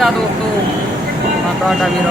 ਅਕਾਲ ਦੋਸਤੋ ਮੈਂ ਤੁਹਾਡਾ ਵੀਰ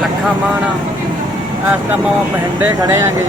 ਲੱਖਾ ਮਾਨ ਇਸ ਟਾਈਮ ਆਪਾਂ ਬਹਿੰਦੇ ਖੜੇ ਆਂਗੇ।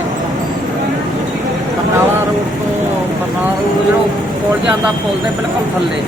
ਬਰਨਾਲਾ ਰੋਡ ਤੋਂ ਬਰਨਾਲਾ ਰੋਡ ਜਿਹੜਾ ਪੁਲ ਜਾਂਦਾ ਪੁਲ ਦੇ ਬਿਲਕੁਲ ਥੱਲੇ।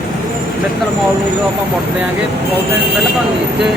ਮਿੱਤਲ ਮੌਲ ਨੂੰ ਜਦੋਂ ਆਪਾਂ ਮੁੜਦੇ ਆਂਗੇ ਪੁਲ ਦੇ ਬਿਲਕੁਲ ਨੀਚੇ।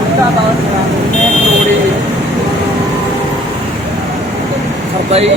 ਉੱਚਾ ਬਾਦ ਨੇ ਤੋੜੀ ਸਰਦਾਈ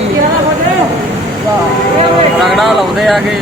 ਰਗੜਾ ਲਾਉਂਦੇ ਆਗੇ।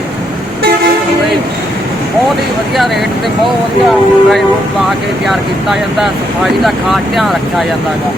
ਬਹੁਤ ਹੀ ਵਧੀਆ ਰੇਟ ਤੇ ਬਹੁਤ ਵਧੀਆ ਡਰਾਈ ਫਰੂਟ ਲਾ ਕੇ ਤਿਆਰ ਕੀਤਾ ਜਾਂਦਾ ਸਫ਼ਾਈ ਦਾ ਖਾਸ ਧਿਆਨ ਰੱਖਿਆ ਜਾਂਦਾ ਹੈਗਾ।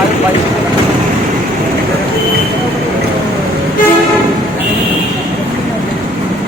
ਆਜੋ ਬਾਈ।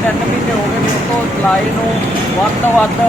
ਤਿੰਨ ਮਹੀਨੇ ਹੋ ਗਏ ਮੇਰੇ ਤੋਂ ਚਲਾਈ ਨੂੰ। ਵੱਧ ਤੋਂ ਵੱਧ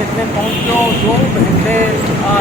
ਇੱਥੇ ਪਹੁੰਚੋ, ਜੋ ਵੀ ਬਠਿੰਡੇ ਆ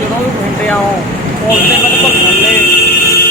ਜਦੋਂ ਵੀ ਬਠਿੰਡੇ ਆਓ ਪੁਲ ਦੇ ਬਿਲਕੁਲ ਥੱਲੇ।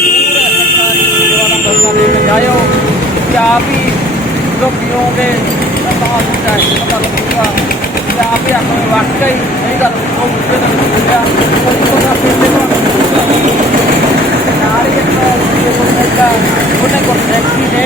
ਪੂਰੇ ਸਰਕਾਰੀ ਸੇਵਾ ਦਾ ਮੌਕਾ ਜਾਇਓ ਕਿ ਆਪ ਹੀ ਜੋ ਪੀਓਗੇ, ਤਾਂ ਤੁਹਾਨੂੰ ਚਾਹੀਦਾ ਪਤਾ ਲੱਗੂਗਾ ਕਿ ਆਪ ਹੀ ਆਪਣੇ ਵਾਕਈ ਨਹੀਂ ਗੱਲ ਉਹ ਮੁੱਦੇ ਨਾਲ ਕੋਈ ਉਹਨੇ ਉਹਨੇ ਟੈਕਸੀ ਨੇ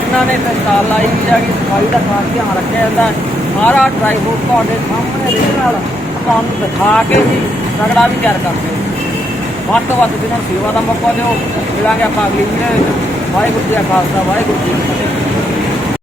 ਇਹਨਾਂ ਨੇ ਤੇ ਲਾਈ ਵੀ ਜਾ ਕੇ ਸਫ਼ਾਈ ਦਾ ਖਾਸ ਧਿਆਨ ਰੱਖਿਆ ਜਾਂਦਾ। ਸਾਰਾ ਡਰਾਈਵਰ ਤੁਹਾਡੇ ਸਾਹਮਣੇ ਰੇਹ ਨਾਲ ਤੁਹਾਨੂੰ ਦਿਖਾ ਕੇ ਹੀ ਤਗੜਾ ਵੀ ਤਿਆਰ ਕਰਦੇ ਹੋ। ਵੱਧ ਤੋਂ ਵੱਧ ਤੁਸੀਂ ਸੇਵਾ ਦਾ ਮੌਕਾ ਦਿਓ, ਮਿਲਾਂਗੇ ਆਪਾਂ ਅਗਲੀ ਵੀਡੀਓ ਵਾਹਿਗੁਰੂ ਜੀ ਕਾ ਖਾਲਸਾ, ਵਾਹਿਗੁਰੂ ਜੀ ਕੀ ਫਤਿਹ।